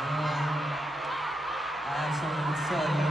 I have something to tell you.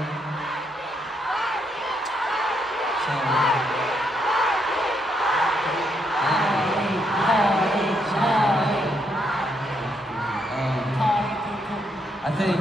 I think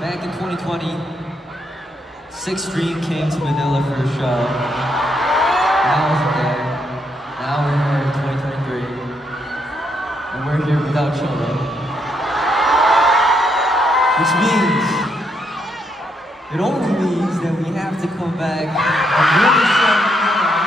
back in 2020, Six Dream came to Manila for a show. Now we're there. Now we're here in 2023. And we're here without Cholo. Which means, it only means that we have to come back and really show Manila.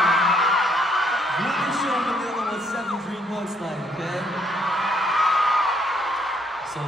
Really show Manila what Seven Dream looks like, okay? So,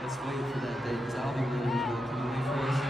let's wait for that day, because I'll be really cool. Can you wait for us?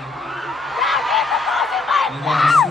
We got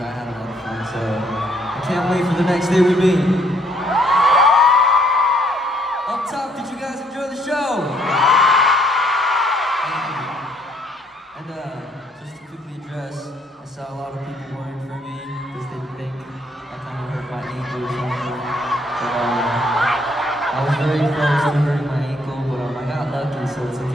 because I had a lot of fun. So, I can't wait for the next day with me. Up top, did you guys enjoy the show? And uh, just to quickly address, I saw a lot of people worrying for me because they think I kind of hurt my ankle or something. But uh, I was very close to hurting my ankle,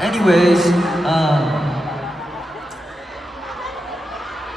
Anyways, uh,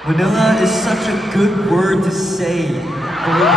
vanilla is such a good word to say. Oh, me.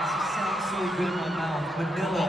It so good in my mouth. Vanilla.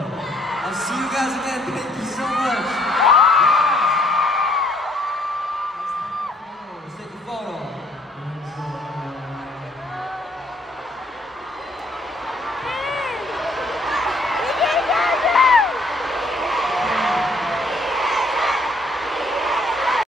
I'll see you guys again. Thank you so much.